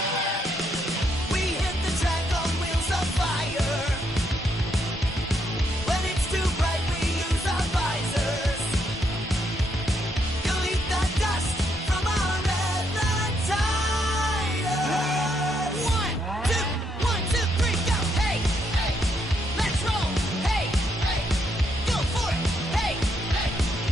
Yeah.